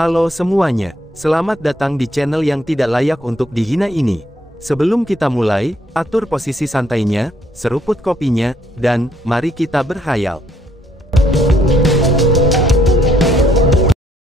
Halo semuanya, selamat datang di channel yang tidak layak untuk dihina ini. Sebelum kita mulai, atur posisi santainya, seruput kopinya, dan mari kita berhayal.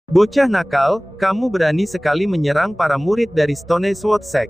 Bocah nakal, kamu berani sekali menyerang para murid dari Stone Sword Sect.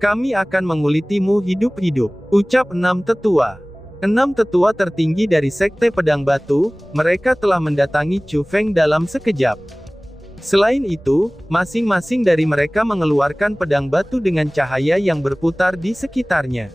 Kami akan mengulitimu hidup-hidup, ucap enam tetua. Enam tetua tertinggi dari Sekte Pedang Batu, mereka telah mendatangi Chu Feng dalam sekejap. Selain itu, masing-masing dari mereka mengeluarkan pedang batu dengan cahaya yang berputar di sekitarnya.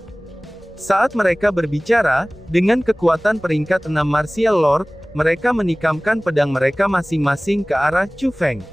Saat mereka berbicara, dengan kekuatan peringkat 6 Martial Lord, mereka menikamkan pedang mereka masing-masing ke arah Chu Feng.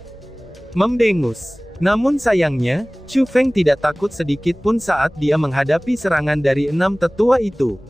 Memdengus. Namun sayangnya, Chu Feng tidak takut sedikit pun saat dia menghadapi serangan dari enam tetua itu.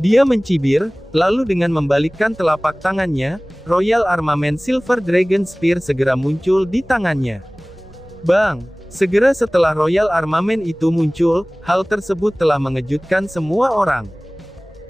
Dia mencibir, lalu dengan membalikkan telapak tangannya, Royal Armament Silver Dragon Spear segera muncul di tangannya. Bang! Segera setelah Royal Armament itu muncul, hal tersebut telah mengejutkan semua orang.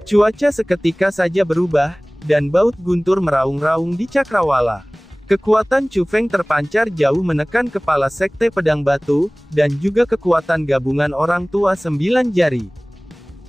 Cuaca seketika saja berubah, dan baut guntur meraung-raung di cakrawala. Kekuatan Chu Feng terpancar jauh menekan kepala Sekte Pedang Batu, dan juga kekuatan gabungan orang tua sembilan jari.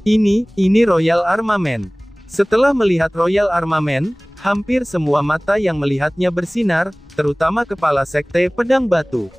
Ini, ini Royal Armament. Setelah melihat Royal Armament, Hampir semua mata yang melihatnya bersinar, terutama kepala sekte pedang batu.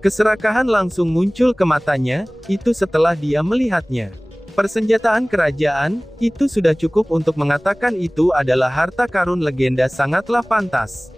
Keserakahan langsung muncul ke matanya, itu setelah dia melihatnya. Persenjataan kerajaan, itu sudah cukup untuk mengatakan itu adalah harta karun legenda sangatlah pantas.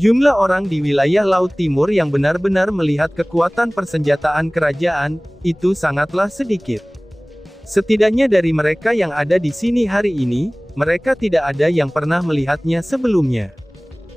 Jumlah orang di wilayah Laut Timur yang benar-benar melihat kekuatan persenjataan kerajaan, itu sangatlah sedikit. Setidaknya dari mereka yang ada di sini hari ini, mereka tidak ada yang pernah melihatnya sebelumnya.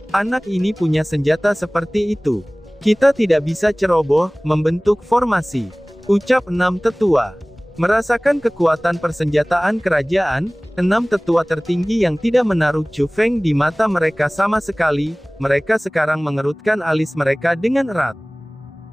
Anak ini punya senjata seperti itu. Kita tidak bisa ceroboh, membentuk formasi. Ucap enam tetua. Merasakan kekuatan persenjataan kerajaan, enam tetua tertinggi yang tidak menaruh Chu Feng di mata mereka sama sekali, mereka sekarang mengerutkan alis mereka dengan erat.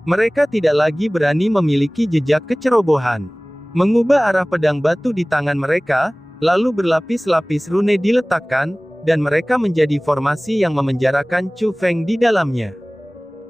Mereka tidak lagi berani memiliki jejak kecerobohan. Mengubah arah pedang batu di tangan mereka, Lalu berlapis-lapis rune diletakkan, dan mereka menjadi formasi yang memenjarakan Chu Feng di dalamnya.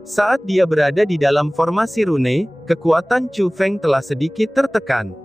Saat dia berada di dalam formasi rune, kekuatan Chu Feng telah sedikit tertekan.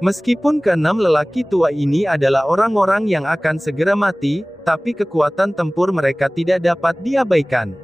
Meskipun keenam lelaki tua ini adalah orang-orang yang akan segera mati, tapi kekuatan tempur mereka tidak dapat diabaikan.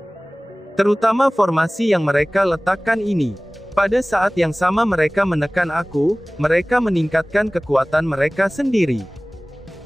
Terutama formasi yang mereka letakkan ini. Pada saat yang sama mereka menekan aku, mereka meningkatkan kekuatan mereka sendiri.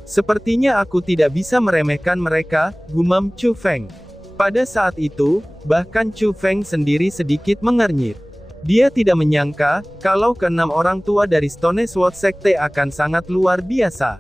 Sepertinya aku tidak bisa meremehkan mereka, gumam Chu Feng. Pada saat itu, bahkan Chu Feng sendiri sedikit mengernyit. Dia tidak menyangka, kalau keenam orang tua dari Stone Sword Sekte akan sangat luar biasa.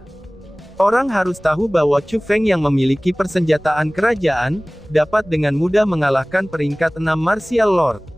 Orang harus tahu bahwa Chu Feng yang memiliki persenjataan kerajaan, dapat dengan mudah mengalahkan peringkat 6 Martial Lord.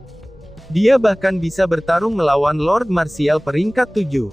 Dia bahkan bisa bertarung melawan Lord Martial peringkat 7.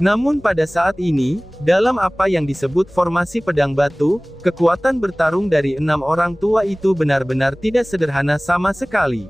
Namun pada saat ini, dalam apa yang disebut formasi pedang batu, kekuatan bertarung dari enam orang tua itu benar-benar tidak sederhana sama sekali.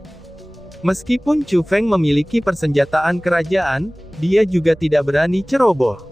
Meskipun Chu Feng memiliki persenjataan kerajaan, dia juga tidak berani ceroboh.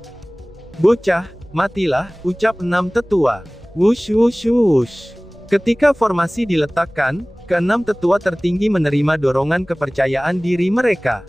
Bocah, matilah, ucap enam tetua. Wush wush wush. Ketika formasi diletakkan, Keenam tetua tertinggi menerima dorongan kepercayaan diri mereka.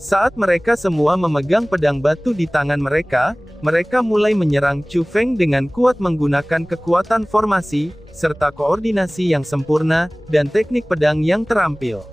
Saat mereka semua memegang pedang batu di tangan mereka, mereka mulai menyerang Chu Feng dengan kuat menggunakan kekuatan formasi, serta koordinasi yang sempurna, dan teknik pedang yang terampil.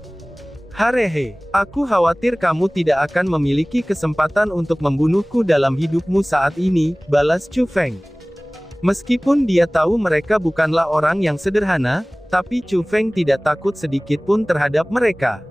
Harehe, aku khawatir kamu tidak akan memiliki kesempatan untuk membunuhku dalam hidupmu saat ini, balas Chu Feng. Meskipun dia tahu mereka bukanlah orang yang sederhana, tapi Chu Feng tidak takut sedikit pun terhadap mereka.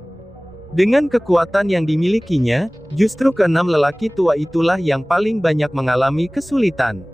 Dengan kekuatan yang dimilikinya, justru keenam lelaki tua itulah yang paling banyak mengalami kesulitan.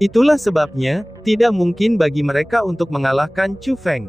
Itulah sebabnya, tidak mungkin bagi mereka untuk mengalahkan Chu Feng.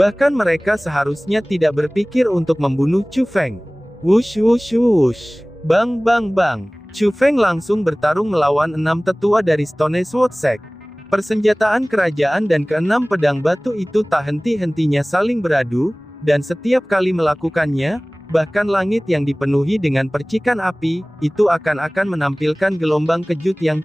Bahkan mereka seharusnya tidak berpikir untuk membunuh Chu Feng. Wush wush wush. Bang bang bang. Chu Feng langsung bertarung melawan enam tetua dari Stone Sword Sect. Persenjataan kerajaan dan keenam pedang batu itu tak henti-hentinya saling beradu, dan setiap kali melakukannya, bahkan langit yang dipenuhi dengan percikan api, itu akan-akan menampilkan gelombang kejut yang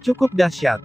cukup dahsyat.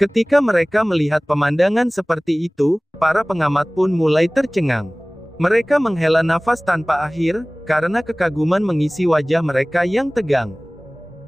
Ketika mereka melihat pemandangan seperti itu, para pengamat pun mulai tercengang. Mereka menghela nafas tanpa akhir, karena kekaguman mengisi wajah mereka yang tegang.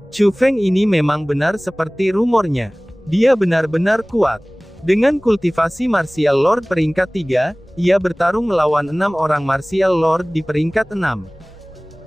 Chu Feng ini memang benar seperti rumornya. Dia benar-benar kuat. Dengan kultivasi Martial Lord peringkat 3, ia bertarung melawan enam orang Martial Lord di peringkat 6.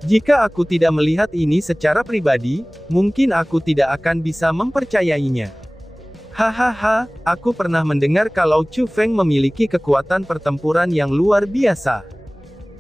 Jika aku tidak melihat ini secara pribadi, mungkin aku tidak akan bisa mempercayainya. Hahaha, aku pernah mendengar kalau Chu Feng memiliki kekuatan pertempuran yang luar biasa.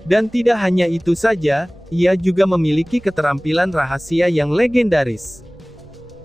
Dan tidak hanya itu saja, ia juga memiliki keterampilan rahasia yang legendaris.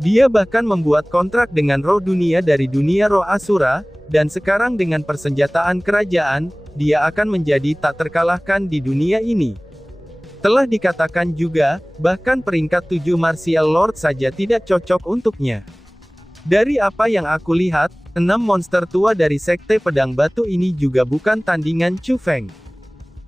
Dia bahkan membuat kontrak dengan roh dunia dari dunia roh Asura, dan sekarang dengan persenjataan kerajaan, dia akan menjadi tak terkalahkan di dunia ini. Telah dikatakan juga, bahkan peringkat 7 Martial Lord saja tidak cocok untuknya. Dari apa yang aku lihat, enam monster tua dari Sekte Pedang Batu ini juga bukan tandingan Chu Feng.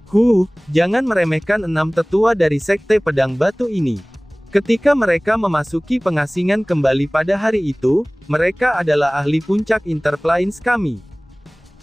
Hu, jangan meremehkan enam tetua dari Sekte Pedang Batu ini. Ketika mereka memasuki pengasingan kembali pada hari itu, mereka adalah ahli puncak Interplanes kami.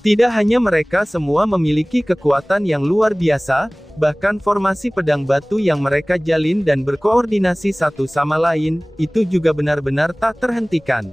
Tidak hanya mereka semua memiliki kekuatan yang luar biasa, bahkan formasi pedang batu yang mereka jalin dan berkoordinasi satu sama lain, itu juga benar-benar tak terhentikan.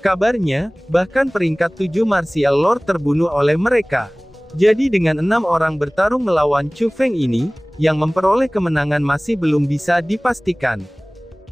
Kabarnya, bahkan peringkat tujuh Martial Lord terbunuh oleh mereka. Jadi dengan enam orang bertarung melawan Chu Feng ini, yang memperoleh kemenangan masih belum bisa dipastikan.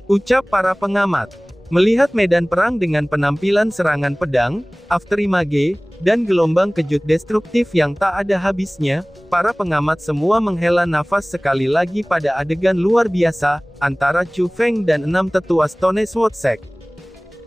Ucap para pengamat. Melihat medan perang dengan penampilan serangan pedang, afterimage, dan gelombang kejut destruktif yang tak ada habisnya, para pengamat semua menghela nafas sekali lagi pada adegan luar biasa, antara Chu Feng dan enam tetua Stone Sword.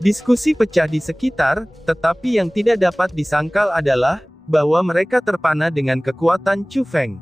Diskusi pecah di sekitar, tetapi yang tidak dapat disangkal adalah, bahwa mereka terpana dengan kekuatan Chu Feng.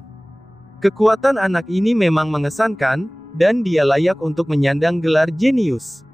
Kekuatan anak ini memang mengesankan, dan dia layak untuk menyandang gelar jenius.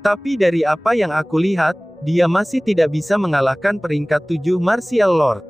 Tapi dari apa yang aku lihat, dia masih tidak bisa mengalahkan peringkat 7 Martial Lord.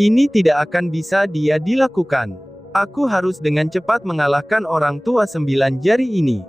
Ini tidak akan bisa dia dilakukan. Aku harus dengan cepat mengalahkan orang tua sembilan jari ini.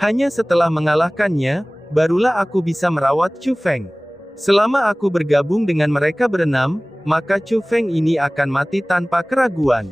Hanya setelah mengalahkannya, barulah aku bisa merawat Chu Feng. Selama aku bergabung dengan mereka berenam, maka Chu Feng ini akan mati tanpa keraguan.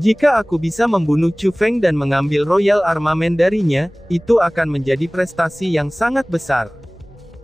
Jika aku bisa membunuh Chu Feng dan mengambil Royal Armament darinya, itu akan menjadi prestasi yang sangat besar.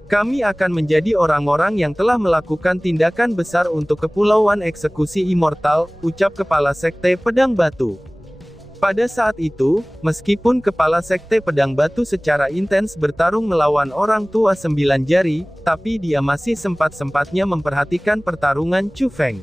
Kami akan menjadi orang-orang yang telah melakukan tindakan besar untuk Kepulauan Eksekusi Immortal, ucap Kepala Sekte Pedang Batu. Pada saat itu, meskipun Kepala Sekte Pedang Batu secara intens bertarung melawan orang tua sembilan jari, tapi dia masih sempat-sempatnya memperhatikan pertarungan Chu Feng.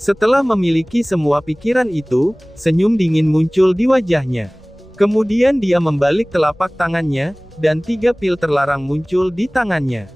Setelah memiliki semua pikiran itu, senyum dingin muncul di wajahnya. Kemudian dia membalik telapak tangannya, dan tiga pil terlarang muncul di tangannya.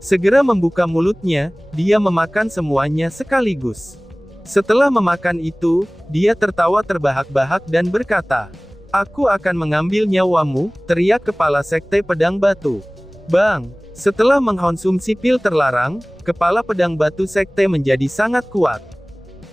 Segera membuka mulutnya, dia memakan semuanya sekaligus. Setelah memakan itu, dia tertawa terbahak-bahak dan berkata, Aku akan mengambil nyawamu, teriak kepala sekte pedang batu. Bang! Setelah mengkonsumsi pil terlarang, kepala pedang batu sekte menjadi sangat kuat.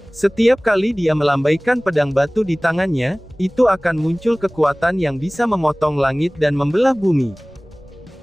Setiap kali dia melambaikan pedang batu di tangannya, itu akan muncul kekuatan yang bisa memotong langit dan membelah bumi.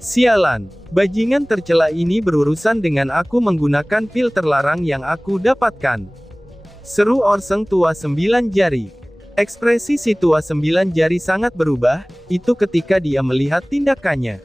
Sialan, bajingan tercela ini berurusan dengan aku menggunakan pil terlarang yang aku dapatkan. Seru Orseng tua sembilan jari. Ekspresi si tua sembilan jari sangat berubah, itu ketika dia melihat tindakannya.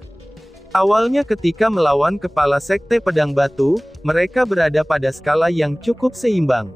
Awalnya ketika melawan kepala sekte pedang batu, mereka berada pada skala yang cukup seimbang.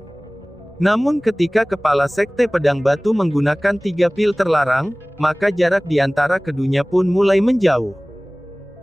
Namun ketika kepala sekte pedang batu menggunakan tiga pil terlarang, maka jarak di antara keduanya pun mulai menjauh.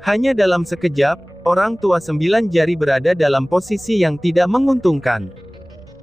Hanya dalam sekejap, orang tua sembilan jari berada dalam posisi yang tidak menguntungkan.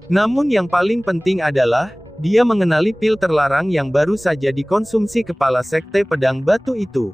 Namun yang paling penting adalah, dia mengenali pil terlarang yang baru saja dikonsumsi kepala sekte pedang batu itu.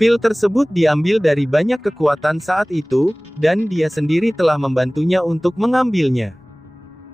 Pil tersebut diambil dari banyak kekuatan saat itu, dan dia sendiri telah membantunya untuk mengambilnya.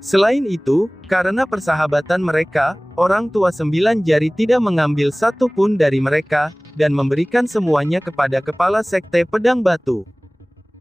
Selain itu, karena persahabatan mereka, orang tua sembilan jari tidak mengambil satu pun dari mereka, dan memberikan semuanya kepada kepala sekte pedang batu.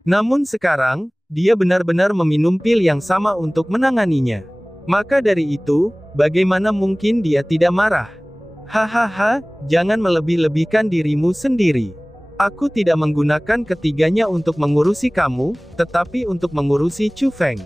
Namun sekarang, dia benar-benar meminum pil yang sama untuk menanganinya. Maka dari itu, bagaimana mungkin dia tidak marah? Hahaha, jangan melebih-lebihkan dirimu sendiri. Aku tidak menggunakan ketiganya untuk mengurusi kamu, tetapi untuk mengurusi Chu Feng.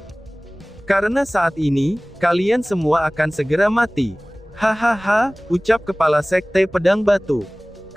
Karena saat ini, kalian semua akan segera mati. Hahaha, ucap kepala sekte pedang batu.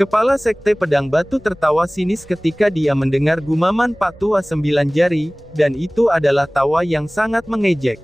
Kepala sekte pedang batu tertawa sinis ketika dia mendengar gumaman Pak Tua Sembilan Jari, dan itu adalah tawa yang sangat mengejek.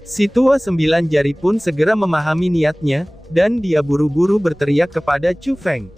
Si tua sembilan jari pun segera memahami niatnya, dan dia buru-buru berteriak kepada Chu Feng.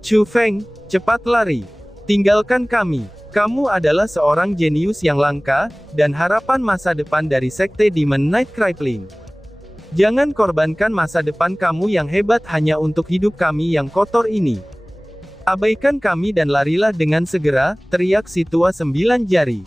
Chu Feng, cepat lari. Tinggalkan kami. Kamu adalah seorang jenius yang langka, dan harapan masa depan dari Sekte Demon Knight Crippling. Jangan korbankan masa depan kamu yang hebat hanya untuk hidup kami yang kotor ini. Abaikan kami dan larilah dengan segera, teriak si tua sembilan jari.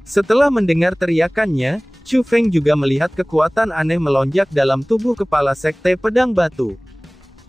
Setelah mendengar teriakannya, Chu Feng juga melihat kekuatan aneh melonjak dalam tubuh kepala sekte pedang batu.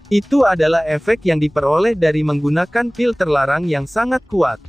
Itu adalah efek yang diperoleh dari menggunakan pil terlarang yang sangat kuat.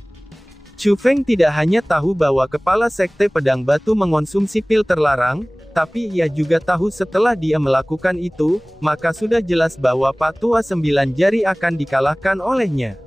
Chu Feng tidak hanya tahu bahwa kepala sekte pedang batu mengonsumsi pil terlarang, tapi ia juga tahu setelah dia melakukan itu, maka sudah jelas bahwa Patua Sembilan Jari akan dikalahkan olehnya.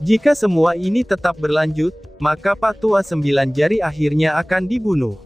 Jika semua ini tetap berlanjut, maka Patua Sembilan Jari akhirnya akan dibunuh.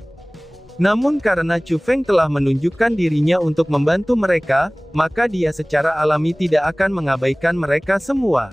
Namun karena Chu Feng telah menunjukkan dirinya untuk membantu mereka, maka dia secara alami tidak akan mengabaikan mereka semua.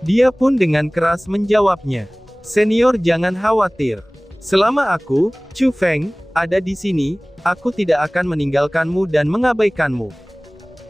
Dia pun dengan keras menjawabnya. Senior jangan khawatir. Selama aku, Chu Feng, ada di sini, aku tidak akan meninggalkanmu dan mengabaikanmu.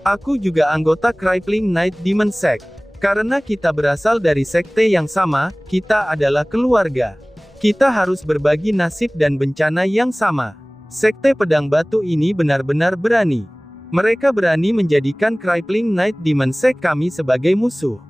Aku juga anggota Crippling Night Demon Sect. Karena kita berasal dari sekte yang sama, kita adalah keluarga. Kita harus berbagi nasib dan bencana yang sama. Sekte Pedang Batu ini benar-benar berani. Mereka berani menjadikan Crippling Night Demon Sect kami sebagai musuh.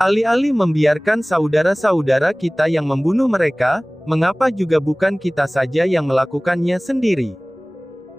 Alih-alih membiarkan saudara-saudara kita yang membunuh mereka, mengapa juga bukan kita saja yang melakukannya sendiri?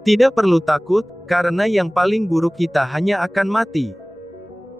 Tidak perlu takut, karena yang paling buruk kita hanya akan mati.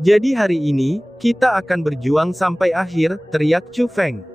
Jadi hari ini, kita akan berjuang sampai akhir, teriak Chu Feng.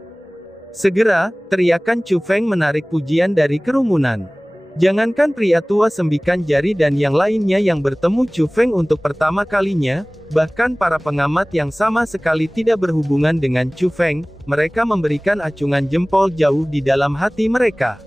Segera, teriakan Chu Feng menarik pujian dari kerumunan. Jangankan pria tua sembikan jari dan yang lainnya yang bertemu Chu Feng untuk pertama kalinya, bahkan para pengamat yang sama sekali tidak berhubungan dengan Chu Feng, mereka memberikan acungan jempol jauh di dalam hati mereka.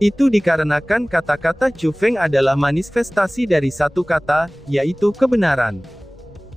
Itu dikarenakan kata-kata Chu Feng adalah manifestasi dari satu kata, yaitu kebenaran.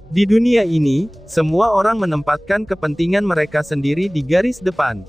Di dunia ini, semua orang menempatkan kepentingan mereka sendiri di garis depan.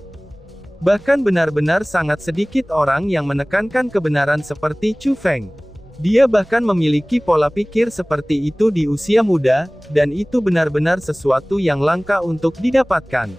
Bahkan benar-benar sangat sedikit orang yang menekankan kebenaran seperti Chu Feng. Dia bahkan memiliki pola pikir seperti itu di usia muda, dan itu benar-benar sesuatu yang langka untuk didapatkan.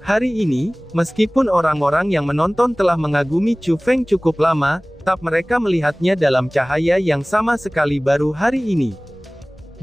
Hari ini, meskipun orang-orang yang menonton telah mengagumi Chu Feng cukup lama, tak mereka melihatnya dalam cahaya yang sama sekali baru hari ini.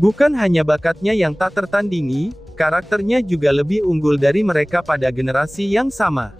Bukan hanya bakatnya yang tak tertandingi, karakternya juga lebih unggul dari mereka pada generasi yang sama.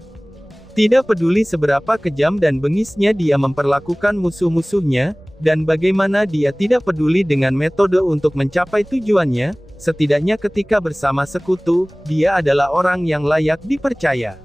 Tidak peduli seberapa kejam dan bengisnya dia memperlakukan musuh-musuhnya, dan bagaimana dia tidak peduli dengan metode untuk mencapai tujuannya, setidaknya ketika bersama sekutu, dia adalah orang yang layak dipercaya.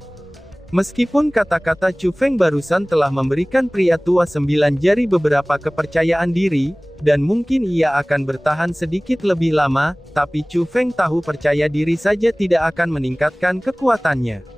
Meskipun kata-kata Chu Feng barusan telah memberikan pria tua sembilan jari beberapa kepercayaan diri, dan mungkin ia akan bertahan sedikit lebih lama, tapi Chu Feng tahu percaya diri saja tidak akan meningkatkan kekuatannya.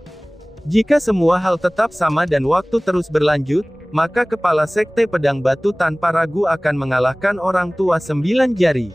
Jika semua hal tetap sama dan waktu terus berlanjut, maka kepala sekte pedang batu tanpa ragu akan mengalahkan orang tua sembilan jari.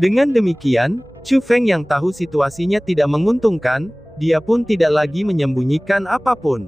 Dengan demikian, Chu Feng yang tahu situasinya tidak menguntungkan, dia pun tidak lagi menyembunyikan apa pun.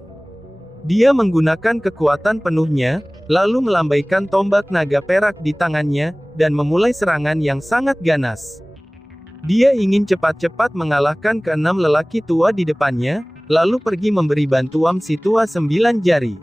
Dia menggunakan kekuatan penuhnya, lalu melambaikan tombak naga perak di tangannya, dan memulai serangan yang sangat ganas. Dia ingin cepat-cepat mengalahkan keenam lelaki tua di depannya, lalu pergi memberi bantuan si tua sembilan jari.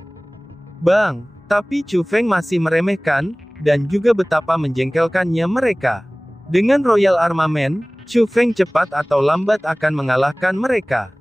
Bang, tapi Chu Feng masih meremehkan, dan juga betapa menjengkelkannya mereka. Dengan Royal Armament, Chu Feng cepat atau lambat akan mengalahkan mereka.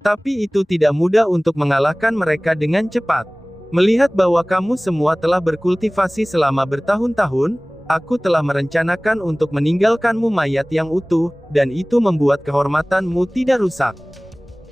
Tapi itu tidak mudah untuk mengalahkan mereka dengan cepat. Melihat bahwa kamu semua telah berkultivasi selama bertahun-tahun, aku telah merencanakan untuk meninggalkanmu mayat yang utuh, dan itu membuat kehormatanmu tidak rusak.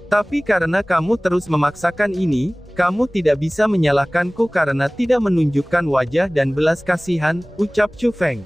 Tapi karena kamu terus memaksakan ini, kamu tidak bisa menyalahkanku karena tidak menunjukkan wajah dan belas kasihan, ucap Chu Feng.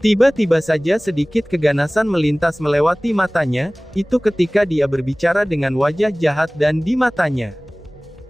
Tiba-tiba saja sedikit keganasan melintas melewati matanya, itu ketika dia berbicara dengan wajah jahat dan di matanya.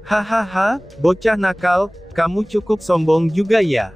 Hahaha, bocah nakal, kamu cukup sombong juga ya.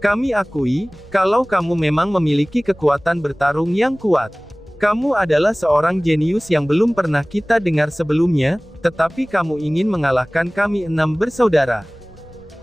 Kami akui, kalau kamu memang memiliki kekuatan bertarung yang kuat. Kamu adalah seorang jenius yang belum pernah kita dengar sebelumnya, tetapi kamu ingin mengalahkan kami enam bersaudara.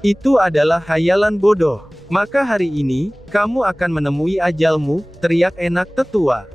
Itu adalah hayalan bodoh. Maka hari ini, kamu akan menemui ajalmu, teriak enak tetua.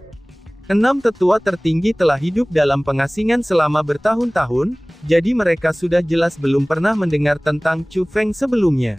Enam tetua tertinggi telah hidup dalam pengasingan selama bertahun-tahun, jadi mereka sudah jelas belum pernah mendengar tentang Chu Feng sebelumnya.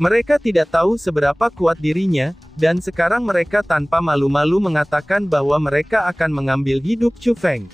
Mereka tidak tahu seberapa kuat dirinya, dan sekarang mereka tanpa malu-malu mengatakan bahwa mereka akan mengambil hidup Chu Feng.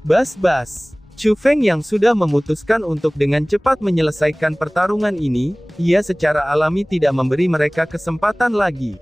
Bas-bas. Chu Feng yang sudah memutuskan untuk dengan cepat menyelesaikan pertarungan ini, ia secara alami tidak memberi mereka kesempatan lagi.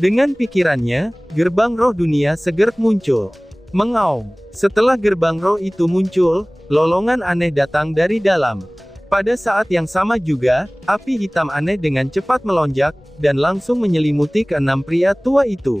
Dengan pikirannya, gerbang roh dunia segera muncul. Mengaum. Setelah gerbang roh itu muncul, lolongan aneh datang dari dalam. Pada saat yang sama juga, api hitam aneh dengan cepat melonjak, dan langsung menyelimuti keenam pria tua itu.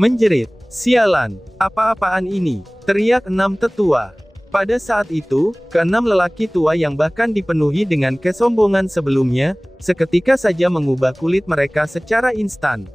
Menjerit, sialan, apa-apaan ini, teriak enam tetua. Pada saat itu, keenam lelaki tua yang bahkan dipenuhi dengan kesombongan sebelumnya, seketika saja mengubah kulit mereka secara instan.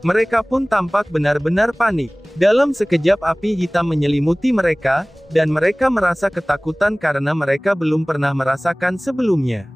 Mereka pun tampak benar-benar panik. Dalam sekejap api hitam menyelimuti mereka, dan mereka merasa ketakutan karena mereka belum pernah merasakan sebelumnya.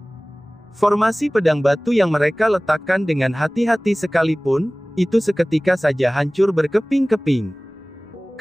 Formasi pedang batu yang mereka letakkan dengan hati-hati sekalipun, itu seketika saja hancur berkeping-keping.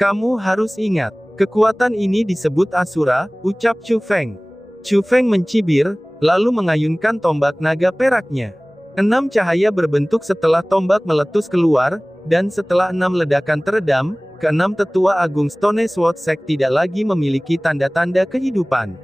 Kamu harus ingat, kekuatan ini disebut Asura, ucap Chu Feng. Chu Feng mencibir, lalu mengayunkan tombak naga peraknya. Enam cahaya berbentuk setelah tombak meletus keluar, dan setelah enam ledakan teredam, keenam tetua agung Stone Sword Sect tidak lagi memiliki tanda-tanda kehidupan.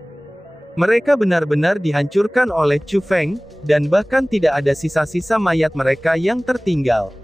Mereka benar-benar dihancurkan oleh Chu Feng, dan bahkan tidak ada sisa-sisa mayat mereka yang tertinggal.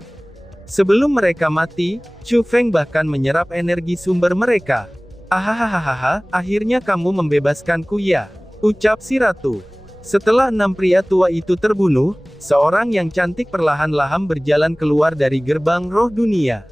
Sebelum mereka mati, Chu Feng bahkan menyerap energi sumber mereka. Ahahaha, akhirnya kamu membebaskanku ya, ucap si ratu. Setelah enam pria tua itu terbunuh, seorang yang cantik perlahan-lahan berjalan keluar dari gerbang roh dunia.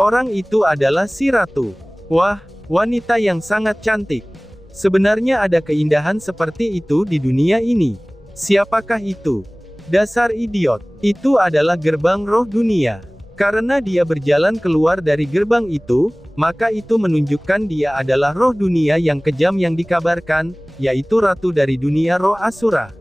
Orang itu adalah si ratu. Wah, wanita yang sangat cantik. Sebenarnya ada keindahan seperti itu di dunia ini. Siapakah itu? Dasar idiot. Itu adalah gerbang roh dunia. Karena dia berjalan keluar dari gerbang itu, maka itu menunjukkan dia adalah roh dunia yang kejam yang dikabarkan, yaitu ratu dari dunia roh Asura.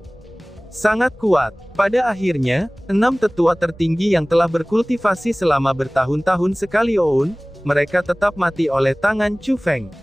Sangat kuat. Pada akhirnya, enam tetua tertinggi yang telah berkultivasi selama bertahun-tahun sekali Oun, mereka tetap mati oleh tangan Chu Feng.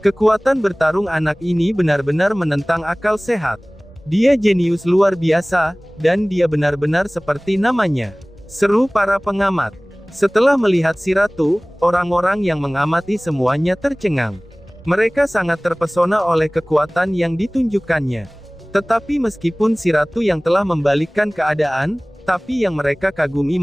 Kekuatan bertarung anak ini benar-benar menentang akal sehat. Dia jenius luar biasa, dan dia benar-benar seperti namanya. Seru para pengamat. Setelah melihat si ratu, orang-orang yang mengamati semuanya tercengang. Mereka sangat terpesona oleh kekuatan yang ditunjukkannya. Tetapi meskipun si ratu yang telah membalikkan keadaan, tapi yang mereka kagumi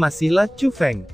masihlah Chu Feng.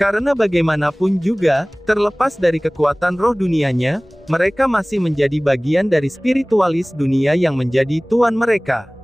Karena bagaimanapun juga, terlepas dari kekuatan roh dunianya, mereka masih menjadi bagian dari spiritualis dunia yang menjadi tuan mereka.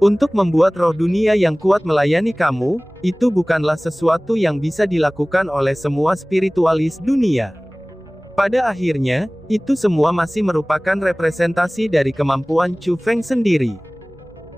Untuk membuat roh dunia yang kuat melayani kamu, itu bukanlah sesuatu yang bisa dilakukan oleh semua spiritualis dunia. Pada akhirnya, itu semua masih merupakan representasi dari kemampuan Chu Feng sendiri.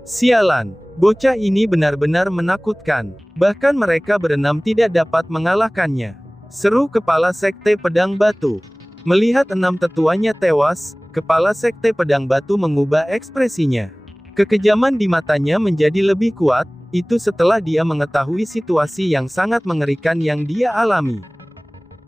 Sialan, bocah ini benar-benar menakutkan. Bahkan mereka berenam tidak dapat mengalahkannya. Seru kepala sekte pedang batu. Melihat enam tetuanya tewas, kepala sekte pedang batu mengubah ekspresinya. Kekejaman di matanya menjadi lebih kuat, itu setelah dia mengetahui situasi yang sangat mengerikan yang dia alami.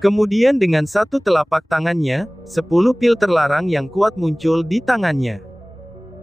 Kemudian dengan satu telapak tangannya, sepuluh pil terlarang yang kuat muncul di tangannya.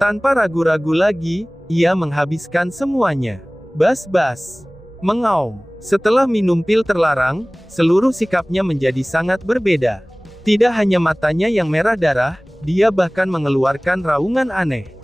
Tanpa ragu-ragu lagi, ia menghabiskan semuanya. Bas-bas. Mengaum. Setelah minum pil terlarang, seluruh sikapnya menjadi sangat berbeda. Tidak hanya matanya yang merah darah, dia bahkan mengeluarkan raungan aneh.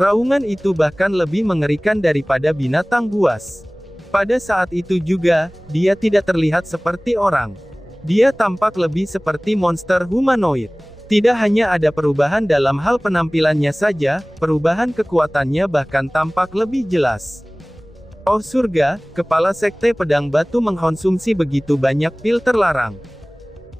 Raungan itu bahkan lebih mengerikan daripada binatang buas. Pada saat itu juga, dia tidak terlihat seperti orang. Dia tampak lebih seperti monster humanoid. Tidak hanya ada perubahan dalam hal penampilannya saja, perubahan kekuatannya bahkan tampak lebih jelas. Oh surga, kepala sekte pedang batu mengkonsumsi begitu banyak pil terlarang.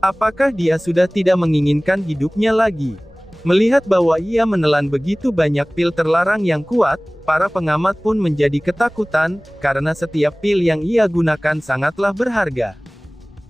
Apakah dia sudah tidak menginginkan hidupnya lagi? Melihat bahwa ia menelan begitu banyak pil terlarang yang kuat, para pengamat pun menjadi ketakutan, karena setiap pil yang ia gunakan sangatlah berharga.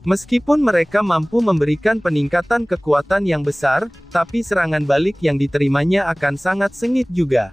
Meskipun mereka mampu memberikan peningkatan kekuatan yang besar, tapi serangan balik yang diterimanya akan sangat sengit juga.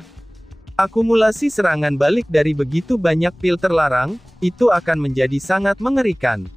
Akumulasi serangan balik dari begitu banyak pil terlarang, itu akan menjadi sangat mengerikan.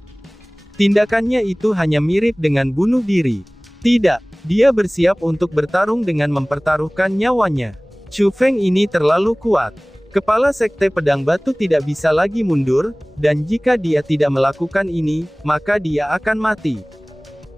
Tindakannya itu hanya mirip dengan bunuh diri. Tidak, dia bersiap untuk bertarung dengan mempertaruhkan nyawanya. Chu Feng ini terlalu kuat. Kepala Sekte Pedang Batu tidak bisa lagi mundur, dan jika dia tidak melakukan ini, maka dia akan mati.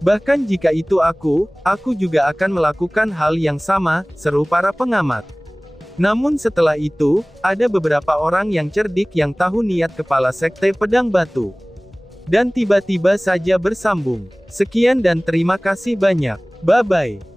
Bahkan jika itu aku, aku juga akan melakukan hal yang sama, seru para pengamat. Namun setelah itu, ada beberapa orang yang cerdik yang tahu niat kepala Sekte Pedang Batu. Dan tiba-tiba saja bersambung. Sekian dan terima kasih banyak. Bye-bye.